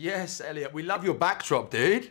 Yes, Elliot. We love your backdrop, dude.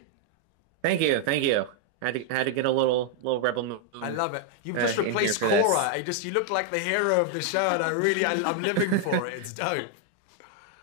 Thank you, thank you. Had to had to get a little little rebel moon. I love it. You've uh, just in here replaced for. Kora. I just you look like the hero of the show, and I really I, I'm living for it. It's dope.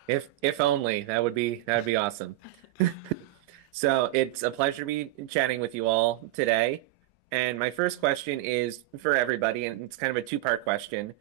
If if only that would be that would be awesome. so it's a pleasure to be chatting with you all today. And my first question is for everybody, and it's kind of a two part question.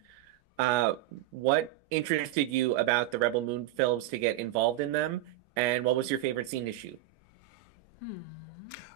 Uh, what interested you about the Rebel Moon films to get involved in them, and what was your favorite scene to shoot?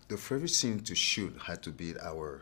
The favorite scene to shoot had to be our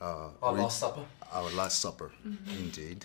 Our Last Supper. our Last Supper, indeed.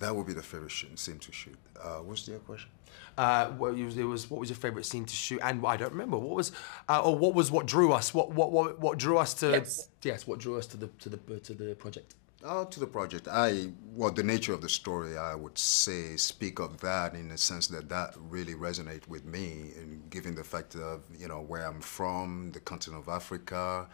That would be the favorite sh- scene to shoot. Uh, what's the other question? Uh, what was, it was what was your favorite scene to shoot? And I don't remember what was, uh, or what was what drew us? What what what, what drew us to? Yes. yes, what drew us to the to the to the project? Uh, to the project, I well, the nature of the story, I would say, speak of that in the sense that that really resonate with me, and given the fact of you know where I'm from, the continent of Africa,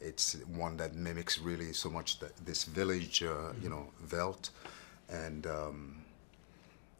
it's one that mimics really so much that this village, uh, you know, Veld, and um,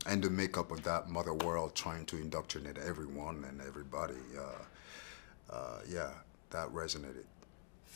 and the makeup of that mother world trying to indoctrinate everyone and everybody. Uh, uh, yeah, that resonated.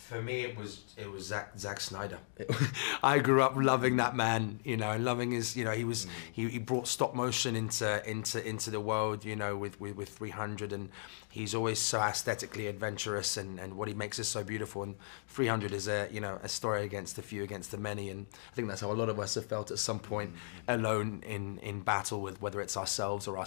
For me, it was it was Zack Zack Snyder. I grew up loving that man, you know, and loving his, you know, he was mm. he, he brought stop motion into into into the world, you know, with with, with 300, and he's always so aesthetically adventurous, and and what he makes is so beautiful. And 300 is a you know a story against the few against the many, and I think that's how a lot of us have felt at some point, mm. alone in in battle with whether it's ourselves or our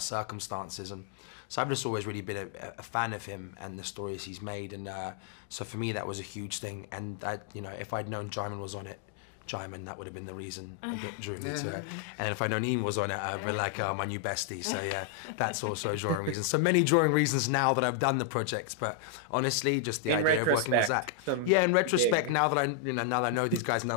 circumstances, and. So I've just always really been a, a fan of him and the stories he's made, and uh, so for me that was a huge thing. And I, you know, if I'd known Djimon was on it, Djimon, that would have been the reason that drew me to it. And if I'd known Ian was on it, I'd be like, oh, my new bestie. So yeah, that's also a drawing reason. So many drawing reasons now that I've done the project, but honestly, just the In idea of working with retrospect, Zack. Yeah, in retrospect, big- now that I, you know, now that I know these guys, now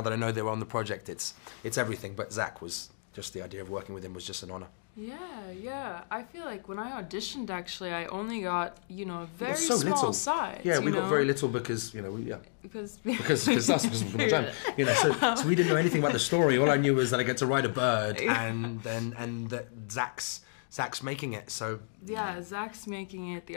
that I know they were on the project, it's it's everything. But Zack was just the idea of working with him was just an honor. Yeah, yeah. I feel like when I auditioned, actually, I only got you know a very so small little. size. Yeah, you we got very little because you know we yeah. because because because that's because we're from you know. So, so we didn't know anything about the story. All I knew was that I get to ride a bird, and then and that Zack's Zack's making it. So yeah, Zack's making it the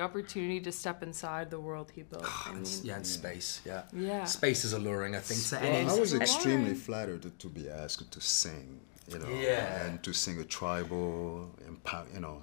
opportunity to step inside the world he built. Ah, I mean, it's, yeah, and space. Yeah, Yeah. Space is alluring. I think to Well, any. I was extremely flattered to be asked to sing, you know, Yeah. and to sing a tribal, impa- you know,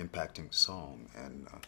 impacting song and uh,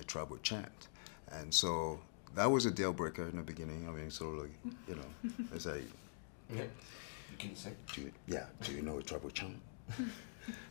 a tribal chant, and so that was a deal breaker in the beginning. I mean, sort of like, you know, it's like, Yeah. You can say. do you, yeah, do you know a tribal chant?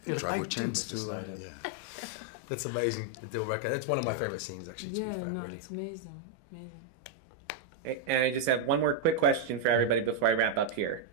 You're like, tribal "I do, chants Mr. too. Snyder." Yeah. That's amazing. The deal record. That's one of my favorite scenes, actually. To yeah, be fair, no, really. it's amazing, amazing. And I just have one more quick question for everybody before I wrap up here.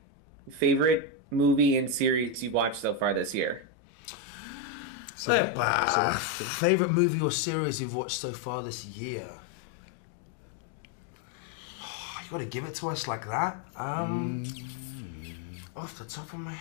Favorite movie and series you've watched so far this year? Uh, favorite movie or series you've watched so far this year? you got to give it to us like that. Um, off the top of my head.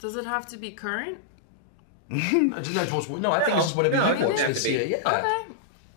Does it have to be current? I just know what's- no, I think it's just whatever no, it you doesn't watched have this to be. year. Yeah. Okay.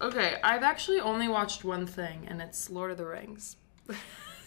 Okay, I've actually only watched one thing, and it's Lord of the Rings.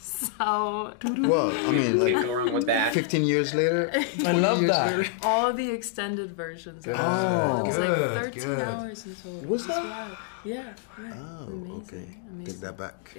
so Well, I mean, like go wrong with that. 15 years later. I love that. later. all the extended versions. Of Oh, it. it was good, like 13 good. hours in total. Was It that? wild. Yeah. yeah. Oh, amazing. okay. Amazing. Take that back.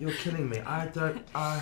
You're killing me. I don't. I.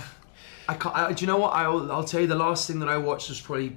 I can't. I, do you know what? I'll. I'll tell you. The last thing that I watched was probably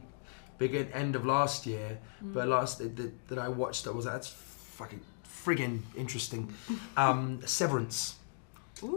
big end of last year. But last that, that, that I watched that was that's fucking friggin' interesting. Um, Severance.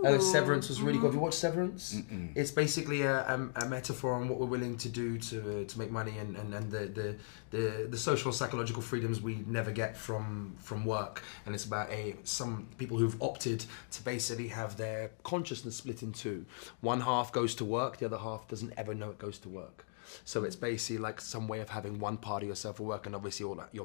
Uh, Severance was really good. Have you watched Severance? It's basically a, a, a metaphor on what we're willing to do to uh, to make money and, and, and the, the, the, the social psychological freedoms we never get from from work. And it's about a some people who've opted to basically have their consciousness split in two. One half goes to work, the other half doesn't ever know it goes to work. So it's basically like some way of having one part of yourself at work, and obviously all that, you're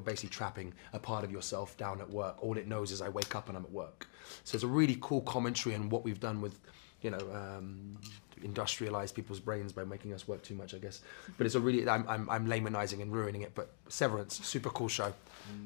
basically trapping a part of yourself down at work. All it knows is I wake up and I'm at work. So it's a really cool commentary on what we've done with, you know, um, industrialize people's brains by making us work too much, I guess. But it's a really I'm I'm, I'm laymanizing and ruining it. But Severance, super cool show,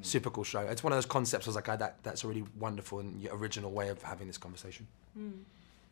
super cool show. It's one of those concepts. I was like, ah, that that's a really wonderful and original way of having this conversation. Mm.